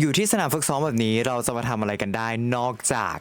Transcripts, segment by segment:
อยู่ที่สนามฝึกซ้อมแบบนี้เราจะมาทำอะไรกันได้นอกจาก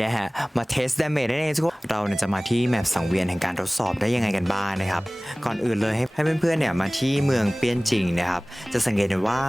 นะฮะมาเทสดาเมจได้เองทุกคน เราเนี่ยจะมาที่แมปสังเวียนแห่งการทดสอบได้ยังไงกันบ้างนะครับ ก่อนอื่นเลยให้ให้เพื่อนๆเนี่ยมาที่เมืองเปี้ยนจิงนะครับ จะสังเกตเห็นว่า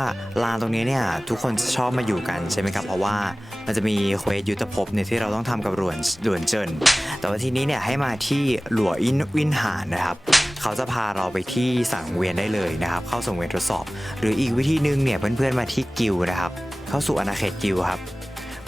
ลานตรงนี้เนี่ยทุกคนจะชอบมาอยู่กันใช่ไหมครับ เพราะว่ามันจะมีเควสยุทธภพเนี่ยที่เราต้องทำกับหลวนหลวนเจินแต่ว่าทีนี้เนี่ยให้มาที่หลัวอินวินหานนะครับเขาจะพาเราไปที่สังเวียนได้เลยนะครับ เข้าสังเวียนทดสอบ หรืออีกวิธีหนึงเนี่ยเพื่อนๆมาที่กิลด์นะครับ เข้าสู่อาณาเขตกิลด์ครับ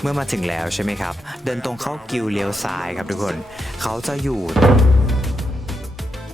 เมื่อมาถึงแล้วใช่ไหมครับ เดินตรงเข้ากิลเลี้ยวซ้ายครับทุกคน เขาจะอยู่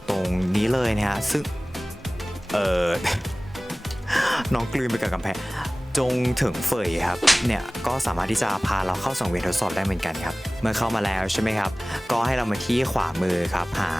ตรงนี้เลยนะฮะ ซึ่ง เออน้องกลืนไปกับกำแพง จงถึงเฟยครับ เนี่ยก็สามารถที่จะพาเราเข้าสังเวียนทดสอบได้เหมือนกันครับ เมื่อเข้ามาแล้วใช่ไหมครับ ก็ให้เรามาที่ขวามือครับ หา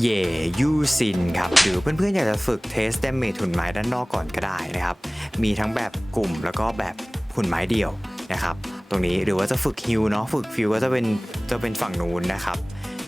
เย่ยูซินครับ หรือเพื่อนๆ อยากจะฝึกเทสเดมเมจหุ่นไม้ด้านนอกก่อนก็ได้นะครับ มีทั้งแบบกลุ่มแล้วก็แบบหุ่นไม้เดี่ยวนะครับ ตรงนี้หรือว่าจะฝึกฮิวเนาะฝึกฟิวก็จะเป็นจะเป็นฝั่งนู้นนะครับ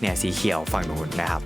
เนี่ยสีเขียวฝั่งนู้นนะครับ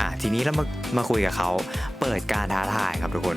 อะทีนี้เรามามาคุยกับเขาเปิดการท้าทายครับทุกคน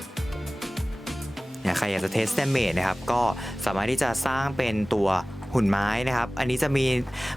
เนี่ยใครอยากจะเทสเตมเมดนะครับก็สามารถที่จะสร้างเป็นตัว หุ่นไม้นะครับ อันนี้จะมี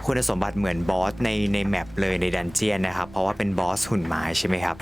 คุณสมบัติเหมือนบอสในในแมปเลยในดันเจียนนะครับ เพราะว่าเป็นบอสหุ่นไม้ใช่ไหมครับ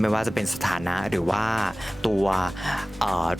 ไม่ว่าจะเป็นสถานะหรือว่าตัว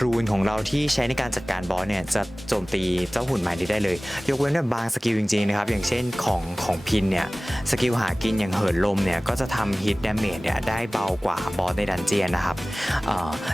รูนของเราที่ใช้ในการจัดการบอสเนี่ยจะโจมตีเจ้าหุ่นไม้นี้ได้เลย ยกเว้นแบบบางสกิลจริงๆนะครับ อย่างเช่นของของพินเนี่ยสกิลหากินอย่างเหินลมเนี่ยก็จะทำฮิตดาเมจเนี่ยได้เบากว่าบอสในดันเจียนนะครับ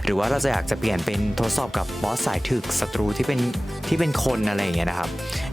หรือว่าเราจะอยากจะเปลี่ยนเป็นทดสอบกับบอสสายถึกศัตรูที่เป็นที่เป็นคนอะไรอย่างเงี้ยนะครับ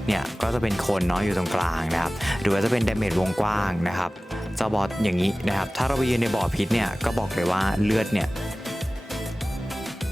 เนี่ยก็จะเป็นคนเนาะอยู่ตรงกลางนะครับหรือว่าจะเป็นดาเมจวงกว้างนะครับเจ้าบอสอย่างนี้นะครับ ถ้าเราไปยืนในบ่อพิษเนี่ยก็บอกเลยว่าเลือดเนี่ย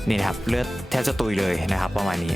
นี่นะครับเลือดแทบจะตุยเลยนะครับ ประมาณนี้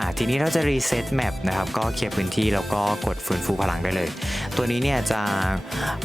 อ่าทีนี้เราจะรีเซ็ตแมปนะครับก็เคลียร์พื้นที่แล้วก็กดฟื้นฟูพลังได้เลย ตัวนี้เนี่ยจะ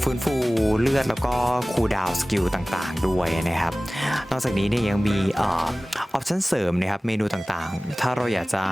ฟื้นฟูเลือดแล้วก็คูลดาวน์สกิลต่างๆ ด้วยนะครับ นอกจากนี้เนี่ยยังมีออปชั่นเสริมนะครับเมนูต่างๆ ถ้าเราอยากจะ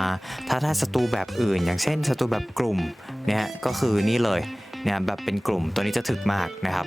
ท้าทายศัตรูแบบอื่น อย่างเช่นศัตรูแบบกลุ่มเนี่ยก็คือนี่เลย เนี่ยแบบเป็นกลุ่มตัวนี้จะถึกมากนะครับ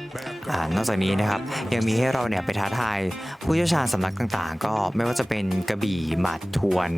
อนอกจากนี้นะครับยังมีให้เราเนี่ยไปท้าทายผู้เชี่ยวชาญสำนักต่างๆ ก็ไม่ว่าจะเป็นกระบี่หมัดทวน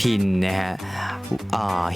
พินนะฮะ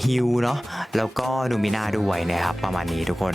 ฮิวเนาะแล้วก็นูมินาด้วยนะครับประมาณนี้ทุกคน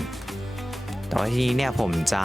แต่ว่าทีนี้เนี่ยผมจะ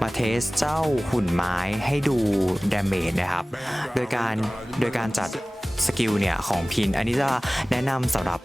มาเทสเจ้าหุ่นไม้ให้ดูดาเมจนะครับ โดยการโดยการจัด สกิลเนี่ยของพิน อันนี้จะแนะนำสำหรับ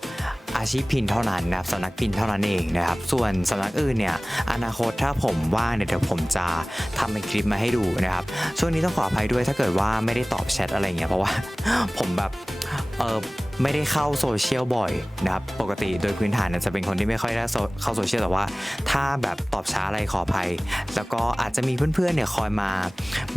อาชีพพินเท่านั้นนะครับสำนักพินเท่านั้นเองนะครับ ส่วนสำนักอื่นเนี่ยอนาคตถ้าผมว่างเนี่ยเดี๋ยวผมจะทำเป็นคลิปมาให้ดูนะครับ ช่วงนี้ต้องขออภัยด้วยถ้าเกิดว่าไม่ได้ตอบแชทอะไรเงี้ยเพราะว่าผมแบบเออไม่ได้เข้าโซเชียลบ่อยนะครับปกติโดยพื้นฐานเนี่ยจะเป็นคนที่ไม่ค่อยได้เข้าโซเชียลแต่ว่า ถ้าแบบตอบช้าอะไรขออภัย แล้วก็อาจจะมีเพื่อนๆเนี่ยคอยมา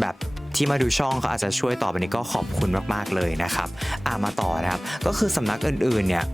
แบบ ที่มาดูช่องเขาอาจจะช่วยตอบอันนี้ก็ขอบคุณมากๆเลยนะครับอ่ามาต่อนะครับ ก็คือสำนักอื่นๆเนี่ย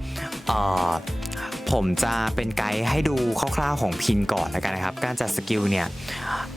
ผมจะเป็นไกด์ให้ดูคร่าวๆของพินก่อนแล้วกันนะครับ การจัดสกิลเนี่ย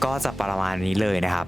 ก็จะประมาณนี้เลยนะครับ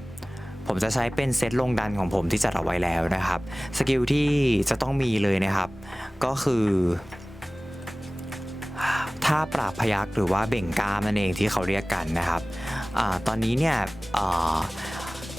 ผมจะใช้เป็นเซตลงดันของผมที่จัดเอาไว้แล้วนะครับ สกิลที่จะต้องมีเลยนะครับ ก็คือท่าปราบพยักหรือว่าเบ่งกล้ามนั่นเองที่เขาเรียกกันนะครับอตอนนี้เนี่ย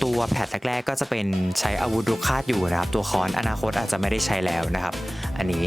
ตัวแพทแรกๆก็จะเป็นใช้อาวุธลูกคาดอยู่นะครับ ตัวคอนอนาคตอาจจะไม่ได้ใช้แล้วนะครับ อันนี้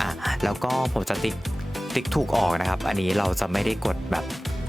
อะแล้วก็ผมจะติ๊กติ๊กถูกออกนะครับ อันนี้เราจะไม่ได้กดแบบ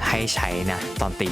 ให้ใช้นะตอนตี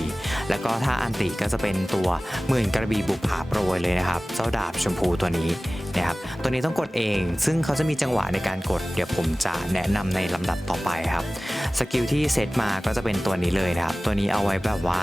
แล้วก็ถ้าอันติก็จะเป็นตัวหมื่นกระบี่บุกผาโปรยเลยนะครับ เจ้าดาบชมพูตัวนี้นะครับ ตัวนี้ต้องกดเอง ซึ่งเขาจะมีจังหวะในการกด เดี๋ยวผมจะแนะนำในลำดับต่อไปครับ สกิลที่เซตมาก็จะเป็นตัวนี้เลยนะครับ ตัวนี้เอาไว้แบบว่า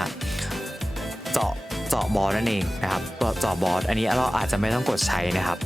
เจาะ เจาะบอสนั่นเองนะครับตัวเจาะบอสอันนี้เราอาจจะไม่ต้องกดใช้นะครับ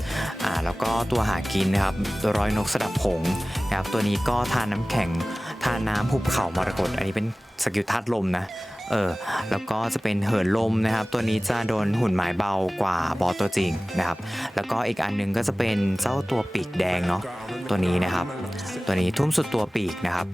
อ่าแล้วก็ตัวหากินนะครับตัวร้อยนกสดับผงนะครับตัวนี้ก็ทานน้ำแข็งทานน้ำหุบเข่ามรกตอันนี้เป็นสกิลธาตุลมนะเออแล้วก็จะเป็นเหินลมนะครับ ตัวนี้จะโดนหุ่นหมายเบากว่าบอสตัวจริงนะครับ แล้วก็อีกอันหนึงก็จะเป็นเจ้าตัวปีกแดงเนาะตัวนี้นะครับ ตัวนี้ทุ่มสุดตัวปีกนะครับ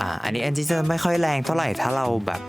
อ่าอันนี้อันที่จะไม่ค่อยแรงเท่าไหร่ถ้าเราแบบ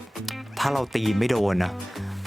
ถ้าเราตีไม่โดนนะ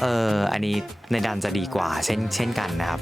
เอออันนี้ในดันจะดีกว่าเช่นเช่นกันนะครับ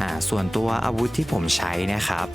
อ่าส่วนตัวอาวุธที่ผมใช้นะครับ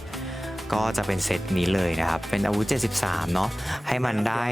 ก็จะเป็นเซตนี้เลยนะครับ เป็นอาวุธ 73 เนาะให้มันได้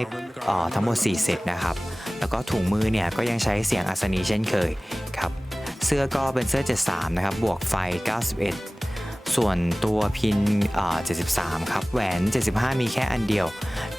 อ่อทั้งหมด 4 เซตนะครับ แล้วก็ถุงมือเนี่ยก็ยังใช้เสียงอัศนีเช่นเคยครับ เสื้อก็เป็นเสื้อ 73 นะครับ บวกไฟ 91ส่วนตัวพินอ่า73 ครับ แหวน 75 มีแค่อันเดียว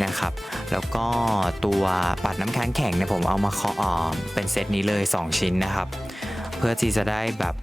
นะครับ แล้วก็ตัวปัดน้ำค้างแข็งเนี่ยผมเอามาเคาะอ่าเป็นเซตนี้เลย 2 ชิ้นนะครับ เพื่อที่จะได้แบบ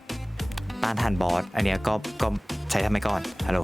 ต้านทานบอสอันนี้ก็ก็ใช้ทำไมก่อนฮัลโหล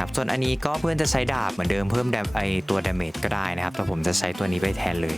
ครับส่วนอันนี้ก็เพื่อนจะใช้ดาบเหมือนเดิมเพิ่มไอตัวดาเมจก็ได้นะครับ แต่ผมจะใช้ตัวนี้ไปแทนเลย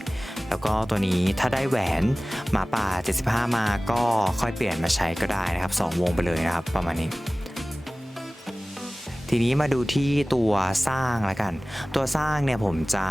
แล้วก็ตัวนี้ถ้าได้แหวนหมาป่า 75 มาก็ค่อยเปลี่ยนมาใช้ก็ได้นะครับ 2 วงไปเลยนะครับ ประมาณนี้ทีนี้มาดูที่ตัวสร้างแล้วกัน ตัวสร้างเนี่ยผมจะ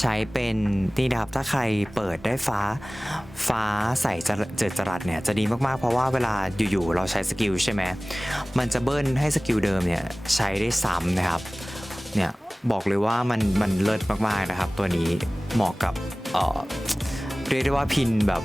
ใช้เป็นนี่นะครับถ้าใครเปิดได้ฟ้าฟ้าใส่จะเจิดจรัสเนี่ยจะดีมากๆ เพราะว่าเวลาอยู่ๆเราใช้สกิลใช่ไหมมันจะเบิ้ลให้สกิลเดิมเนี่ยใช้ได้ซ้ำนะครับเนี่ยบอกเลยว่ามันมันเลิศมากๆนะครับ ตัวนี้เหมาะกับเอ่อเรียกได้ว่าพินแบบ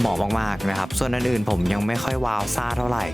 เหมาะมากๆนะครับ ส่วนอันอื่นผมยังไม่ค่อยวาวซ่าเท่าไหร่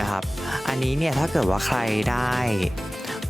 นะครับ อันนี้เนี่ยถ้าเกิดว่าใครได้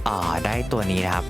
อ่อได้ตัวนี้นะครับ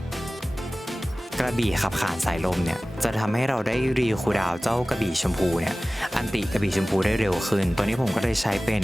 ระบี่ขับขานสายลมเนี่ยจะทำให้เราได้รีคูดาวเจ้ากระบี่ชมพูเนี่ยอันติกระบี่ชมพูได้เร็วขึ้น ตัวนี้ผมก็เลยใช้เป็น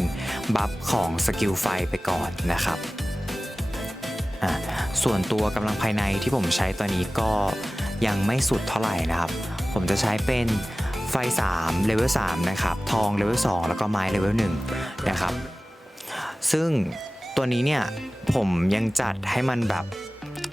บัฟของสกิลไฟไปก่อนนะครับอะส่วนตัวกำลังภายในที่ผมใช้ตัวนี้ก็ยังไม่สุดเท่าไหร่นะครับ ผมจะใช้เป็นไฟ3เลเวล3นะครับ ทองเลเวล2แล้วก็ไม้เลเวล1นะครับ ซึ่งตัวนี้เนี่ยผมยังจัดให้มันแบบ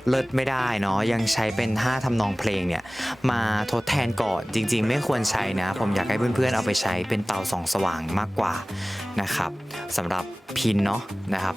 เลิศไม่ได้เนาะยังใช้เป็น 5ทำนองเพลงเนี่ยมาทดแทนก่อนจริง ๆ ไม่ควรใช้นะ ผมอยากให้เพื่อนๆเอาไปใช้เป็นเตาสองสว่างมากกว่านะครับสำหรับพินเนาะนะครับ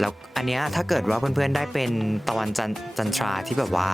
แล้วอันเนี้ยถ้าเกิดว่าเพื่อนๆได้เป็นตะวันจันจันทราที่แบบว่า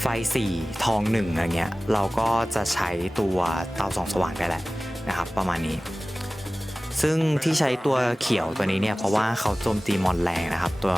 ไฟ4ทอง1อะไรเงี้ยเราก็จะใช้ตัวเตาสองสว่างได้แหละนะครับประมาณนี้ซึ่งที่ใช้ตัวเขียวตัวนี้เนี่ยเพราะว่าเขาโจมตีมอนแรงนะครับ ตัว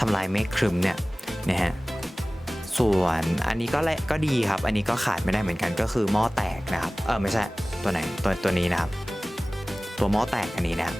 ทำลายเมฆครึมเนี่ยนะฮะ ส่วนอันนี้ก็แหละก็ดีครับ อันนี้ก็ขาดไม่ได้เหมือนกันก็คือหม้อแตกนะครับ เออไม่ใช่ตัวไหนตัวตัวนี้นะครับ ตัวหม้อแตกอันนี้นะครับ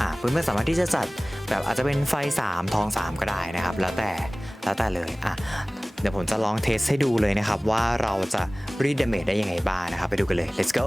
อ่าเพื่อนๆสามารถที่จะจัดแบบอาจจะเป็นไฟ 3 ทอง 3 ก็ได้นะครับ แล้วแต่แล้วแต่เลยอะเดี๋ยวผมจะลองเทสให้ดูเลยนะครับ ว่าเราจะรีดเดเมจได้ยังไงบ้างนะครับ ไปดูกันเลย let's go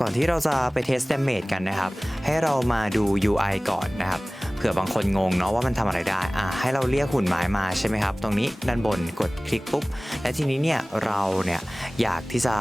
ก่อนที่เราจะไปเทส damage กันนะครับ ให้เรามาดู UI ก่อนนะครับ เผื่อบางคนงงเนาะว่ามันทำอะไรได้อ่าให้เราเรียกหุ่นไม้มาใช่ไหมครับ ตรงนี้ด้านบนกดคลิกปุ๊บ และทีนี้เนี่ยเราเนี่ยอยากที่จะ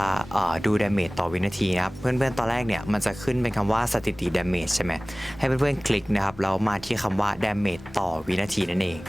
ดูดาเมจต่อวินาทีนะครับ เพื่อนๆตอนแรกเนี่ยมันจะขึ้นเป็นคำว่าสถิติดาเมจใช่ไหมให้เพื่อนๆคลิกนะครับแล้วมาที่คำว่าดาเมจต่อวินาทีนั่นเอง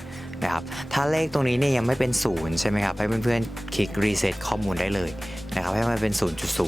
นะครับถ้าเลขตรงนี้เนี่ยยังไม่เป็นศูนย์ใช่ไหมครับ ให้เพื่อนๆคลิก reset ข้อมูลได้เลยนะครับให้มันเป็น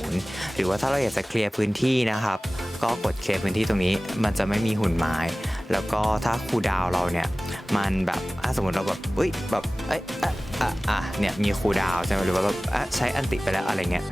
0.0 หรือว่าถ้าเราอยากจะเคลียร์พื้นที่นะครับ ก็กดเคลียร์พื้นที่ตรงนี้มันจะไม่มีหุ่นไม้ แล้วก็ถ้าคูดาวเราเนี่ยมันแบบสมมติเราแบบเอ้ยแบบเอ้ยอะอะอะเนี่ยมีคูดาวใช่ไหมหรือว่าแบบใช้อันติไปแล้วอะไรเงี้ย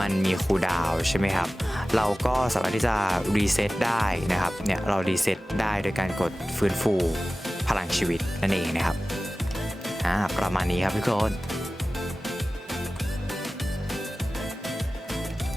มันมีคูดาวใช่ไหมครับ เราก็สามารถที่จะรีเซ็ตได้นะครับเนี่ยเรารีเซ็ตได้โดยการกดฟื้นฟู พลังชีวิตนั่นเองนะครับอ่าประมาณนี้ครับทุกคน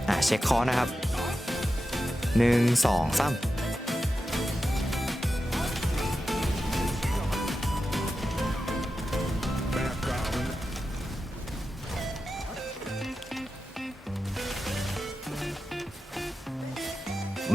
อ่าเช็คคอสนะครับหนึ่งสองสาม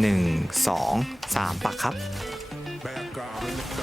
หนึ่งสองสามปักครับ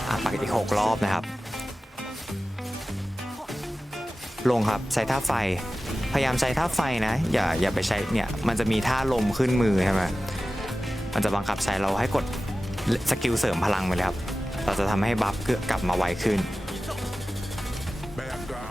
อะปักอีกหกรอบนะครับ ลงครับใช้ท่าไฟ พยายามใช้ท่าไฟนะ อย่าอย่าไปใช้เนี่ยมันจะมีท่าลมขึ้นมือใช่ไหมมันจะบังคับใช้เราให้กดสกิลเสริมพลังไปเลยครับ เราจะทำให้บัฟกลับมาไวขึ้น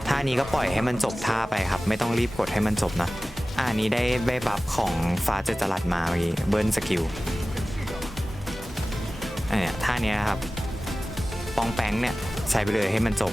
ท่านี้ก็ปล่อยให้มันจบท่าไปครับ ไม่ต้องรีบกดให้มันจบนะอะอันนี้ได้ได้บัฟของฟ้าเจดจรัดมาเมื่อกี้เบิร์นสกิลอันเนี้ยท่านี้นะครับ ปองแปงเนี่ยใช้ไปเลยให้มันจบ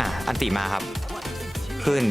อะ อันติมาครับ ขึ้น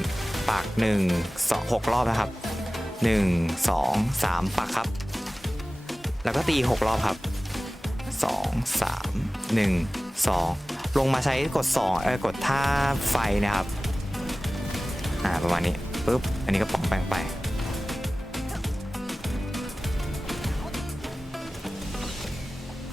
ปากหนึ่งสองหกรอบนะครับหนึ่งสองสามปากครับ แล้วก็ตีหกรอบครับสองสามหนึ่งสองลงมาใช้กดสองเออกดท่าไฟนะครับ อ่าประมาณนี้ปุ๊บอันนี้ก็ปองแปงไป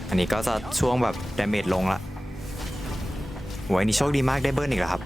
อันนี้ก็จะช่วงแบบดาเมจลงละโหอันนี้โชคดีมากได้เบิร์นอีกแล้วครับ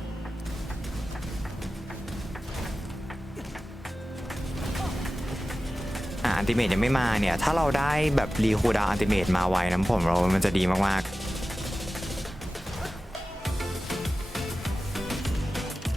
อะอันติเมตยังไม่มาเนี่ย ถ้าเราได้แบบรีคูดาอันติเมตมาไวนะผมเรา มันจะดีมากๆ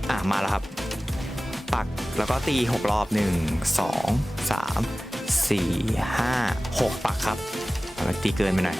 อะมาแล้วครับ ปักแล้วก็ตี 6 รอบ 1 2 3 4 5 6 ปักครับ ตีเกินไปหน่อย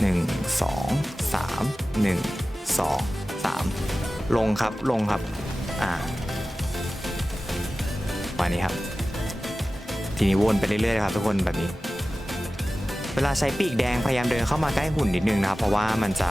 1 2 3 1 2 3ลงครับลงครับ อ่าวันนี้ครับ ทีนี้วนไปเรื่อยๆครับทุกคนแบบนี้ เวลาใช้ปีกแดงพยายามเดินเข้ามาใกล้หุ่นนิดนึงนะครับ เพราะว่ามันจะ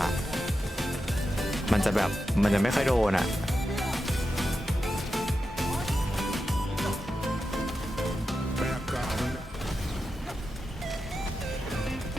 มันจะแบบมันจะไม่ค่อยโดนอะ่ะ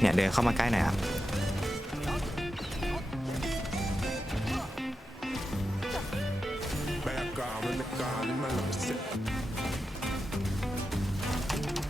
เนี่ยเดินเข้ามาใกล้หน่อยครับ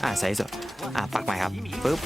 อะใส่สุดอะปักใหม่ครับปุ๊บ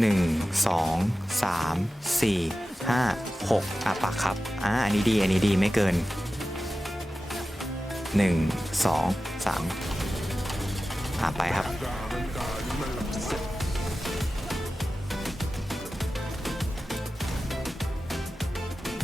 หนึ่งสองสามสี่ห้าหกอะปักครับอะอันนี้ดีอันนี้ดีไม่เกินหนึ่งสองสามอะไปครับ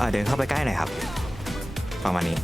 อะเดินเข้าไปใกล้หน่อยครับ ประมาณนี้ อ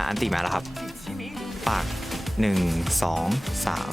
ะอันติมาแล้วครับ ปากหนึ่งสองสาม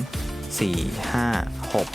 สี่ห้าหก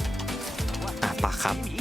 อะปากครับ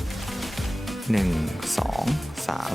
หนึ่งสองสาม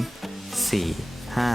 สี่ห้า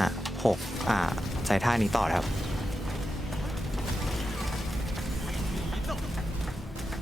หกอะใช้ท่านี้ต่อครับ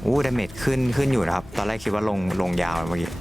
อู้ดาเมจขึ้นขึ้นอยู่นะครับ ตอนแรกคิดว่าลงลงยาวเมื่อกี้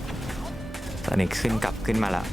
ตอนนี้ขึ้นกลับขึ้นมาแล้ว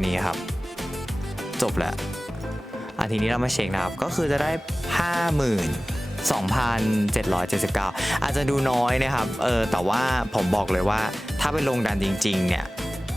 ณนี้ครับ จบแล้วอะทีนี้เรามาเช็คนะครับ ก็คือจะได้ 52,779 อาจจะดูน้อยนะครับ เออ แต่ว่าผมบอกเลยว่า ถ้าไปลงดันจริง ๆ เนี่ย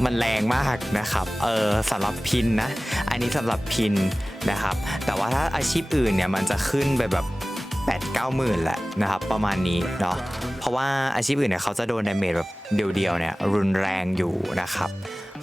มันแรงมากนะครับ เออสำหรับพินนะ อันนี้สำหรับพินนะครับ แต่ว่าถ้าอาชีพอื่นเนี่ย มันจะขึ้นไปแบบ8 9หมื่นแหละนะครับ ประมาณนี้เนาะเพราะว่าอาชีพอื่นเนี่ยเขาจะโดนดาเมจแบบเดียวๆเนี่ยรุนแรงอยู่นะครับ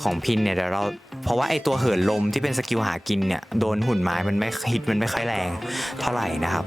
ของพินเนี่ยเดี๋ยวเรา เพราะว่าไอตัวเหินลมที่เป็นสกิลหากินเนี่ยโดนหุ่นไม้มันไม่ฮิตมันไม่ค่อยแรงเท่าไหร่นะครับ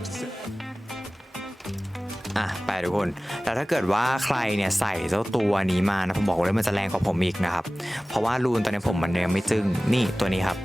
อะไปทุกคนแต่ถ้าเกิดว่าใครเนี่ยใส่เจ้าตัวนี้มานะผมบอกเลยมันจะแรงกว่าผมอีกนะครับ เพราะว่ารูนตอนนี้ผมมันยังไม่จึงนี่ตัวนี้ครับ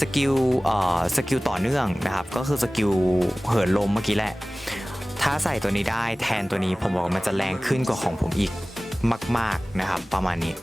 สกิลเอ่อสกิลต่อเนื่องนะครับ ก็คือสกิลเหินลมเมื่อกี้แหละ ถ้าใส่ตัวนี้ได้แทนตัวนี้ผมบอกมันจะแรงขึ้นกว่าของผมอีกมาก ๆนะครับ ประมาณนี้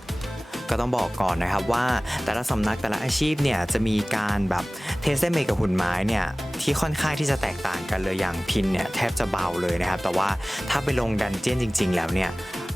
ก็ต้องบอกก่อนนะครับว่าแต่ละสำนักแต่ละอาชีพเนี่ยจะมีการแบบเทสเมกับหุ่นไม้เนี่ยที่ค่อนข้างที่จะแตกต่างกันเลยอย่างพินเนี่ยแทบจะเบาเลยนะครับ แต่ว่าถ้าไปลงดันเจียนจริง ๆ แล้วเนี่ย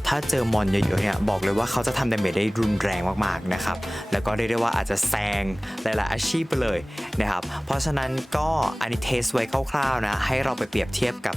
ถ้าเจอมอนเยอะๆเนี่ยบอกเลยว่าเขาจะทำดาเมจได้รุนแรงมากๆนะครับ แล้วก็เรียกได้ว่าอาจจะแซงหลายๆอาชีพไปเลยนะครับ เพราะฉะนั้นก็อันนี้เทสไว้คร่าวๆนะให้เราไปเปรียบเทียบกับ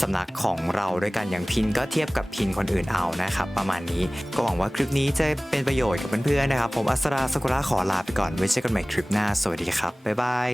สำนักของเราด้วยกันอย่างพินก็เทียบกับพินคนอื่นเอานะครับประมาณนี้ก็หวังว่าคลิปนี้จะเป็นประโยชน์กับเพื่อนๆนะครับ ผมอัสราสกุระขอลาไปก่อนไว้เจอกันใหม่คลิปหน้า สวัสดีครับ บ๊ายบาย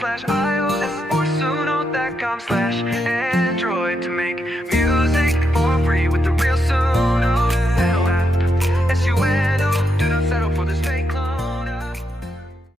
slash iOS or suno.com slash Android to make